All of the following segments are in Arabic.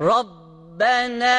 ربنا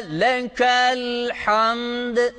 لك الحمد.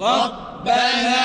ربنا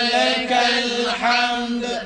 لك الحمد.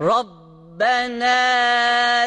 ربنا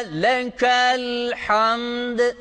لك الحمد.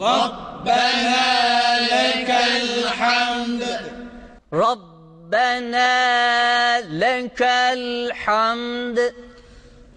ربنا لك الحمد. ربنا لك الحمد.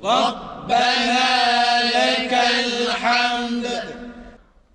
ربنا لك الحمد.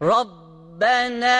ربنا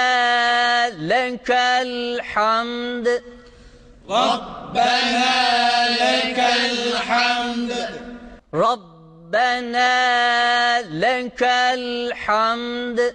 لك الحمد. ربنا لك الحمد. ربنا لك الحمد.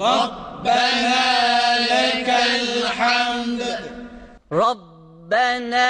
ربنا لك الحمد. ربنا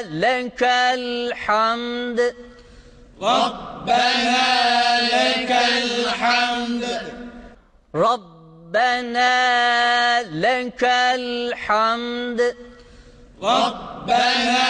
لك الحمد. ربنا ربنا لك الحمد. ربنا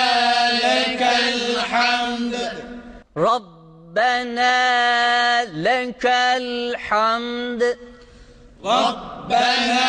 لك الحمد. ربنا لك الحمد. ربنا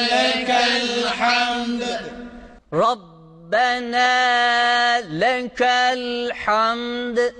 لك الحمد. ربنا لك الحمد.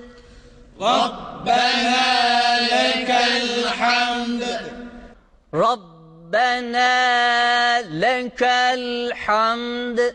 ربنا لك الحمد. ربنا لك الحمد.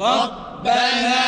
ربنا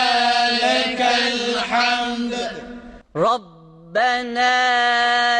لك الحمد. ربنا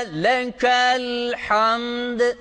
لك الحمد.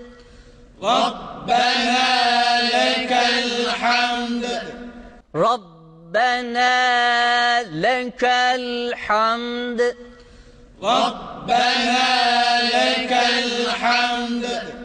ربنا لك الحمد. ربنا لك الحمد. ربنا لك الحمد.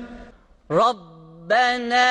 ربنا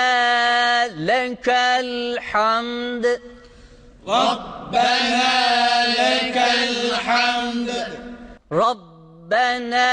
لك الحمد. ربنا لك الحمد. ربنا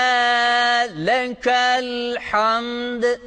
لك الحمد.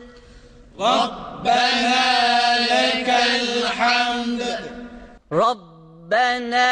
ربنا لك الحمد. ربنا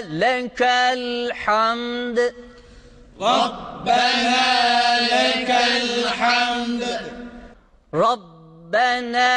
لك الحمد. ربنا ربنا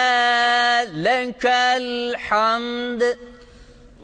لك الحمد.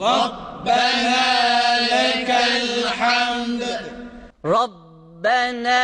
ربنا لك الحمد. ربنا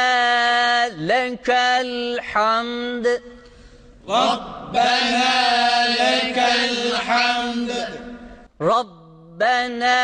لك الحمد. ربنا لك الحمد. ربنا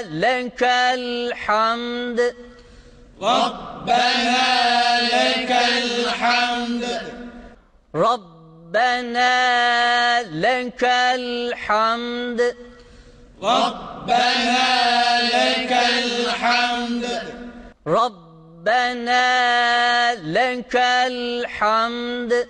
لك الحمد. ربنا لك الحمد. ربنا لك الحمد. ربنا لك الحمد. ربنا لك الحمد.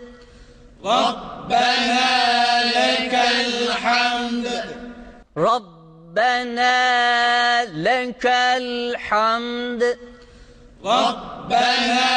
ربنا لك الحمد. ربنا لك الحمد. ربنا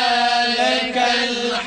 لك الحمد.